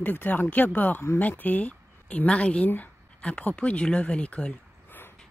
docteur Gabor Maté et Marévine à propos du love à l'école.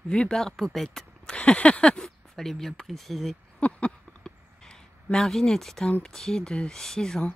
Vu par Popette. Fallait bien préciser. Marvin était un petit de 6 ans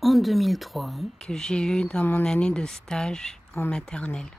En 2003, hein. que j'ai eu dans mon année de stage en maternelle.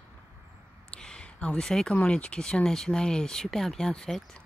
Alors vous savez comment l'éducation nationale est super bien faite.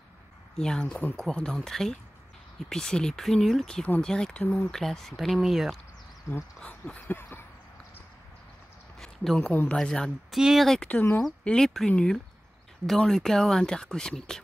Il y a un concours d'entrée et puis c'est les plus nuls qui vont directement en classe, c'est pas les meilleurs. Non. Donc on bazarde directement les plus nuls dans le chaos intercosmique.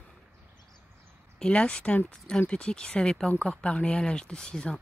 Et là, c'est un, petit qui savait pas encore parler à l'âge de 6 ans.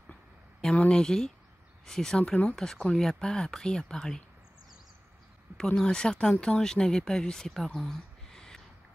Et à mon avis, c'est simplement parce qu'on lui a pas appris à parler. Pendant un certain temps, je n'avais pas vu ses parents. hein.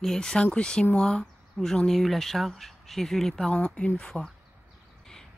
Les 5 ou 6 mois où j'en ai eu la charge, j'ai vu les parents une fois.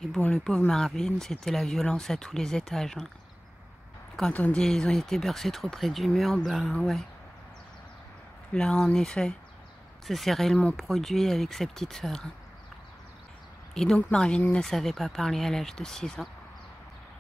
Et bon, le pauvre Marvin, c'était la violence à tous les étages. hein. Quand on dit ils ont été bercés trop près du mur, ben ouais. Là, en effet, ça s'est réellement produit avec sa petite sœur. Et donc Marvin ne savait pas parler à l'âge de 6 ans.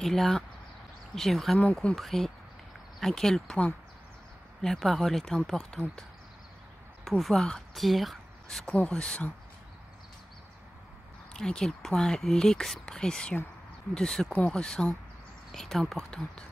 Et là, j'ai vraiment compris à quel point la parole est importante. Pouvoir dire ce qu'on ressent. À quel point l'expression de ce qu'on ressent est importante.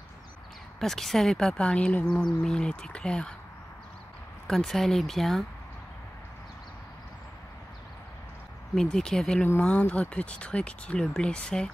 Parce qu'il savait pas parler le mot, mais il était clair. Quand ça allait bien, mais dès qu'il y avait le moindre petit truc qui le blessait,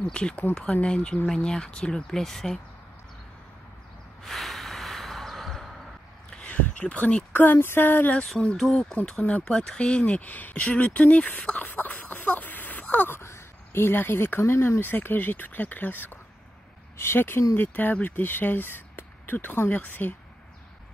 ou qu'il comprenait d'une manière qui le blessait, je le prenais comme ça, là, son dos contre ma poitrine, et je le tenais fort, fort, fort, fort, fort. Et il arrivait quand même à me saccager toute la classe, quoi. Chacune des tables, des chaises, toutes renversées.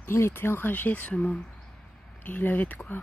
Il était enragé, ce môme. Et il avait de quoi.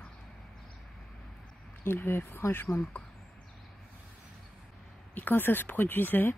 Il avait franchement de quoi. Et quand ça se produisait,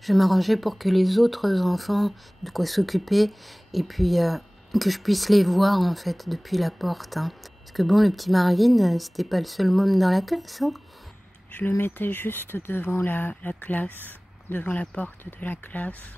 je m'arrangeais pour que les autres enfants de quoi s'occuper et puis euh, que je puisse les voir en fait depuis la porte. hein. Parce que bon, le petit Marvin, euh, c'était pas le seul môme dans la classe. hein. je le mettais juste devant la classe, devant la porte de la classe,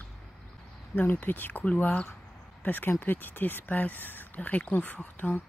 dans le petit couloir, parce qu'un petit espace réconfortant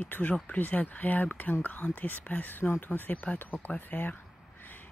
est toujours plus agréable qu'un grand espace dont on ne sait pas trop quoi faire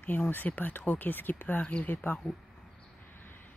et on ne sait pas trop qu'est-ce qui peut arriver par où.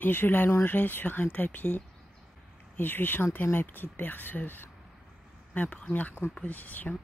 Et je l'allongeais sur un tapis et je lui chantais ma petite berceuse, ma première composition.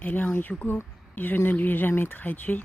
Elle est en yugo et je ne lui ai jamais traduit,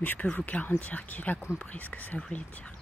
mais je peux vous garantir qu'il a compris ce que ça voulait dire.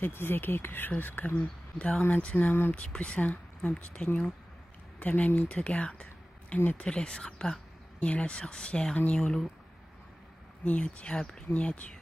Ça disait quelque chose comme Dors maintenant, mon petit poussin, mon petit agneau. Ta mamie te garde. Elle ne te laissera pas, ni à la sorcière, ni au loup, ni au diable, ni à Dieu.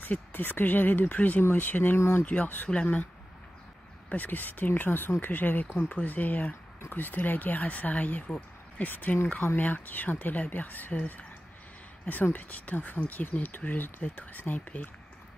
C'était ce que j'avais de plus émotionnellement dur sous la main. Parce que c'était une chanson que j'avais composée euh, à cause de la guerre à Sarajevo. Et c'était une grand-mère qui chantait la berceuse à son petit enfant qui venait tout juste d'être snipé.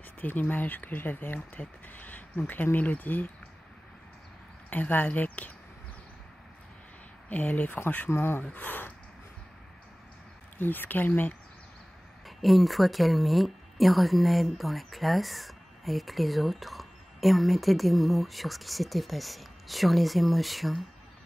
C'était l'image que j'avais en tête. Donc la mélodie, elle va avec. Elle est franchement... euh, il se calmait. Et une fois calmé, il revenait dans la classe avec les autres et on mettait des mots sur ce qui s'était passé, sur les émotions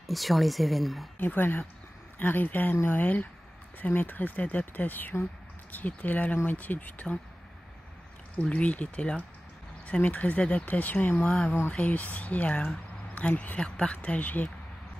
et sur les événements. Et voilà, arrivé à Noël, sa maîtresse d'adaptation, qui était là la moitié du temps, où lui il était là, sa maîtresse d'adaptation et moi avons réussi à, lui faire partager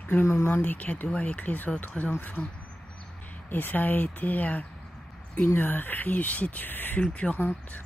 le moment des cadeaux avec les autres enfants. Et ça a été euh, une réussite fulgurante.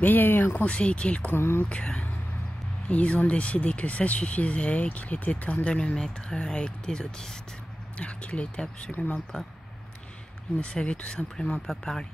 Mais il y a eu un conseil quelconque. Et ils ont décidé que ça suffisait, qu'il était temps de le mettre avec des autistes. Alors qu'il l'était absolument pas. Il ne savait tout simplement pas parler.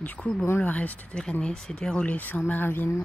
Du coup, bon, le reste de l'année s'est déroulé sans Marvin,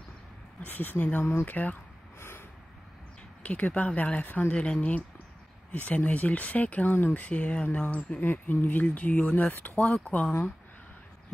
si ce n'est dans mon cœur. Quelque part vers la fin de l'année, c'est Noisy-le-Sec, hein, donc c'est euh, une ville du haut 9-3, quoi. hein.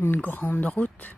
Une grande route.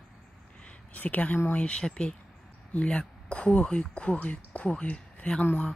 Il s'est carrément échappé. Il a couru, couru, couru vers moi.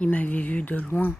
Il m'avait vu de loin.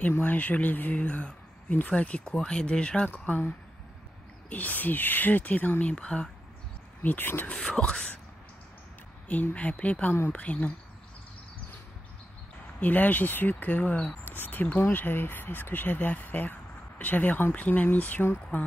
Et moi, je l'ai vu euh, une fois qu'il courait déjà, quoi. Il s'est jeté dans mes bras, mais d'une force. et il m'a appelé par mon prénom. Et là, j'ai su que euh, c'était bon, j'avais fait ce que j'avais à faire. J'avais rempli ma mission, quoi.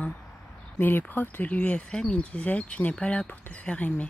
Mais les profs de l'UFM, ils disaient, tu n'es pas là pour te faire aimer.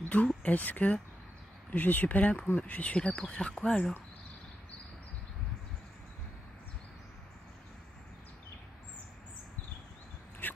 D'où est-ce que je suis pas là pour me... je suis là pour faire quoi alors?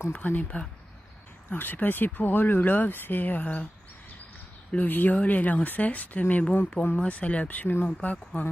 Je comprenais pas. Alors je sais pas si pour eux le love c'est euh, le viol et l'inceste, mais bon pour moi ça l'est absolument pas quoi.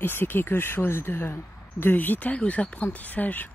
Et c'est quelque chose de, de vital aux apprentissages.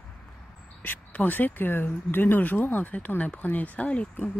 Je pensais que de nos jours en fait on apprenait ça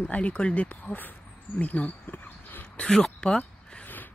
à l'école des profs. Mais non, toujours pas,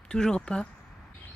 toujours pas.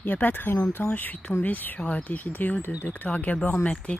Il n'y a pas très longtemps, je suis tombée sur euh, des vidéos de Dr Gabor Maté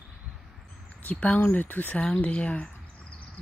qui parle de tout ça, euh,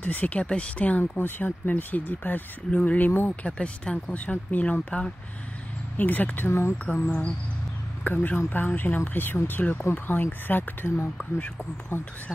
de ses capacités inconscientes, même s'il dit pas les mots capacités inconscientes, mais il en parle exactement comme, euh, comme j'en parle. J'ai l'impression qu'il le comprend exactement comme je comprends tout ça.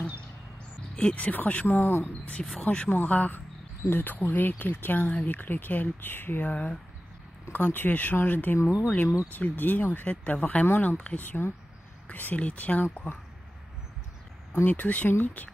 Et c'est franchement, c'est franchement rare de trouver quelqu'un avec lequel tu, euh, quand tu échanges des mots, les mots qu'il dit, en fait, tu as vraiment l'impression que c'est les tiens, quoi. On est tous uniques.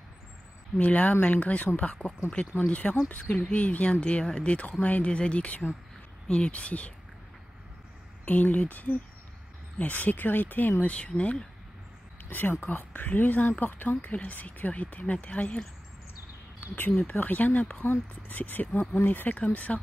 Mais là, malgré son parcours complètement différent, puisque lui, il vient des, euh, des traumas et des addictions, il est psy. Et il le dit, la sécurité émotionnelle, c'est encore plus important que la sécurité matérielle. Tu ne peux rien apprendre. on, est fait comme ça.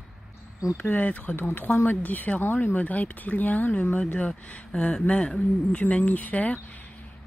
On peut être dans trois modes différents, le mode reptilien, le mode euh, du mammifère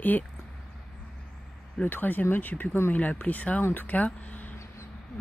et le troisième mode, je ne sais plus comment il a appelé ça, en tout cas,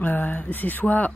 euh, c'est soit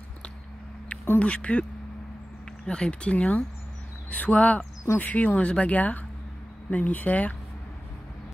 on bouge plus, le reptilien, soit on fuit ou on se bagarre, mammifère,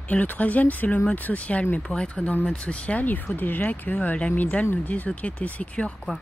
et le troisième, c'est le mode social. Mais pour être dans le mode social, il faut déjà que euh, l'amidale nous dise Ok, t'es sécure, quoi.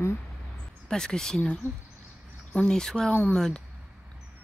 Hmm? Parce que sinon, on est soit en mode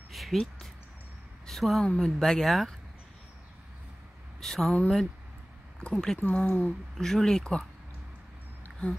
fuite, soit en mode bagarre, soit en mode complètement gelé, quoi. Hein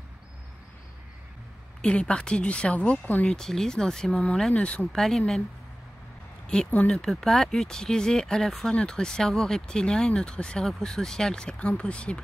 Et les parties du cerveau qu'on utilise dans ces moments-là ne sont pas les mêmes. Et on ne peut pas utiliser à la fois notre cerveau reptilien et notre cerveau social, c'est impossible.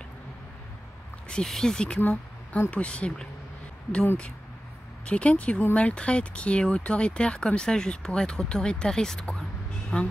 C'est physiquement impossible. Donc, quelqu'un qui vous maltraite, qui est autoritaire comme ça, juste pour être autoritariste, quoi. Hein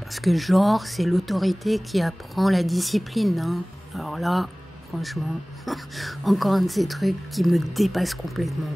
Parce que genre, c'est l'autorité qui apprend la discipline. Hein Alors là, franchement, encore un de ces trucs qui me dépasse complètement.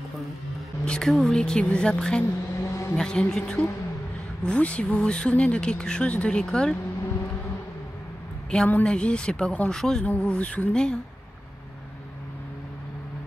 Qu'est-ce que vous voulez qu'ils vous apprennent? Mais rien du tout. Vous, si vous vous souvenez de quelque chose de l'école, et à mon avis, c'est pas grand chose dont vous vous souvenez, hein,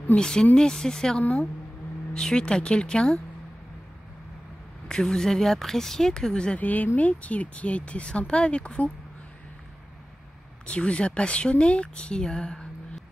mais c'est nécessairement suite à quelqu'un que vous avez apprécié, que vous avez aimé, qui, a été sympa avec vous, qui vous a passionné, qui a,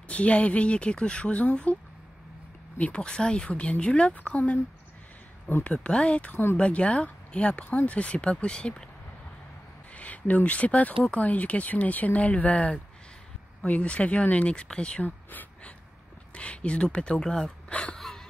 qui a éveillé quelque chose en vous. Mais pour ça, il faut bien du love quand même. On ne peut pas être en bagarre et apprendre, ça c'est pas possible. Donc je sais pas trop quand l'éducation nationale va. En Yougoslavie, on a une expression. Il se au grave.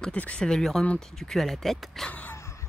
quand est-ce que ça va lui remonter du cul à la tête?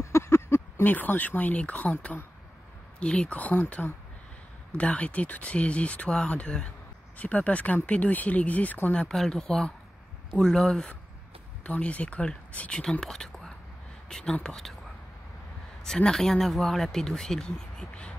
Mais franchement, il est grand temps. Il est grand temps d'arrêter toutes ces histoires de. C'est pas parce qu'un pédophile existe qu'on n'a pas le droit au love dans les écoles. C'est du n'importe quoi du n'importe quoi. Ça n'a rien à voir la pédophilie.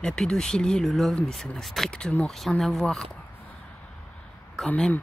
La pédophilie et le love, mais ça n'a strictement rien à voir, quoi. Quand même.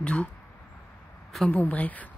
D'où? Enfin bon, bref.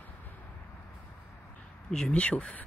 Je m'échauffe.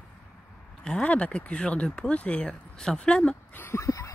Ah, bah quelques jours de pause et euh, on s'enflamme.